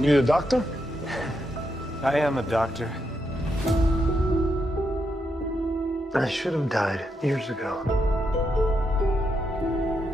You need a doctor? I am a doctor. I should have died years ago.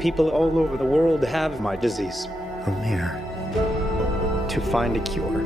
People all over the world have my disease. I'm here to find a cure.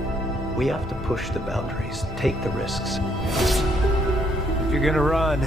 We have to push the boundaries, take the risks. If you're gonna run,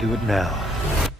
do it now.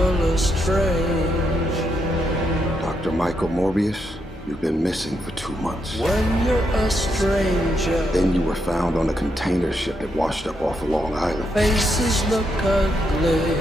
People are strange Dr. Michael Morbius, you've been missing for two months. when you're a stranger. Then you were found on a container ship that washed up off of Long Island. Faces look ugly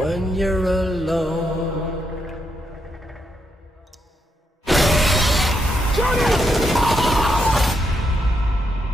when you're alone.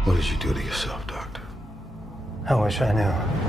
What did you do to yourself, Doctor? I wish I knew.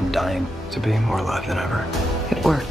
From dying to being more alive than ever. It worked.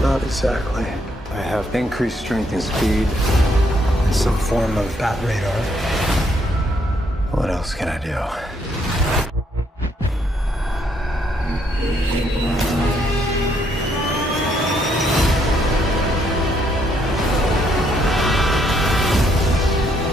Not exactly. I have increased strength and speed and some form of bat radar. What else can I do?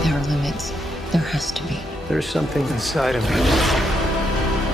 There are limits. There has to be. There's something inside of me.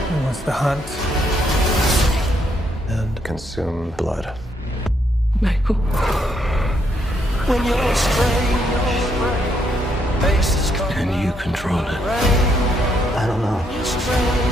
It wants to hunt and consume blood. Michael. When you're a stranger. Faces And you control it. I don't know.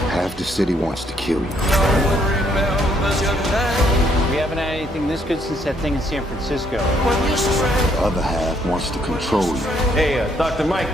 Half the city wants to kill you. remembers your name We haven't had anything this good since that thing in San Francisco. when you're strange. The other half wants to control you. Hey, uh, Dr. Mike,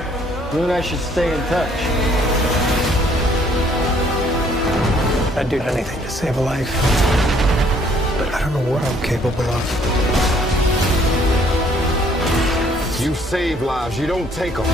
you and I should stay in touch. I'd do anything to save a life. I don't know what I'm capable of. You save lives, you don't take them.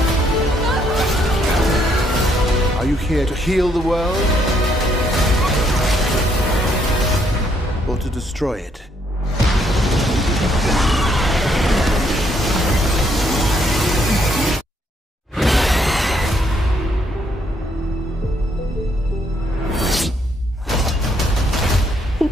Are you here to heal the world? Or to destroy it?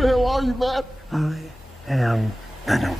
The hell are you, man? I am Venom.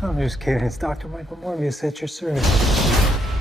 I'm just kidding. It's Dr. Michael Morbius at your service.